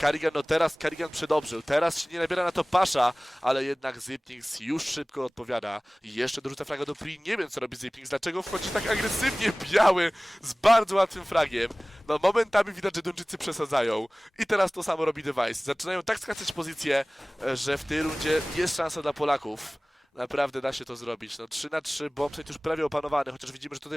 Karigan, no teraz Karigan przedobrzył, teraz się nie nabiera na to Pasza, ale jednak Zipnix już szybko odpowiada. Jeszcze dorzuca fraga do Pri, nie wiem co robi Zipnix, dlaczego wchodzi tak agresywnie biały z bardzo łatwym fragiem, no momentami widać, że Duńczycy przesadzają. I teraz to samo robi Device, zaczynają tak skracać pozycję, e, że w tej rundzie jest szansa dla Polaków. Naprawdę da się to zrobić. No 3 na 3, bombset już prawie opanowany, chociaż widzimy, że tutaj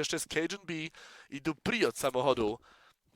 jeszcze jest Cajun B i Dupri od samochodu.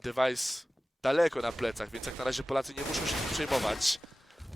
Device daleko na plecach, więc jak na razie Polacy nie muszą się tym przejmować.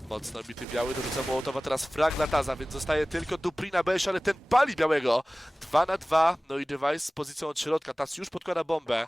Mocno bity biały, dorzuca Mołotowa, teraz frag na Taza, więc zostaje tylko Dupri na ale ten pali białego. 2 na 2, no i Device z pozycją od środka. Taz już podkłada bombę.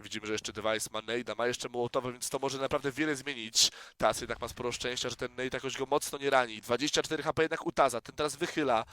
Widzimy, że jeszcze Device ma Nade'a, ma jeszcze Mołotowa, więc to może naprawdę wiele zmienić. Taz jednak ma sporo szczęścia, że ten Nate jakoś go mocno nie rani. 24 HP jednak u Taza, ten teraz wychyla.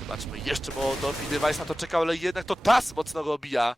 Zobaczmy, jeszcze Mołotow i Device na to czekał, ale jednak to Taz mocno go obija.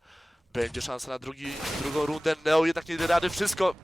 Będzie szansa na drugi, drugą rundę. Neo jednak nie rady, wszystko...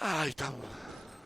Aj, tam...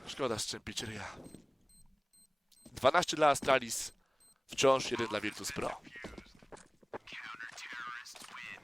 Szkoda szczępić ryja. 12 dla Astralis, wciąż 1 dla Virtus Pro.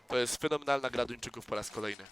To jest fenomenalna gra Duńczyków po raz kolejny.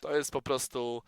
To jest po prostu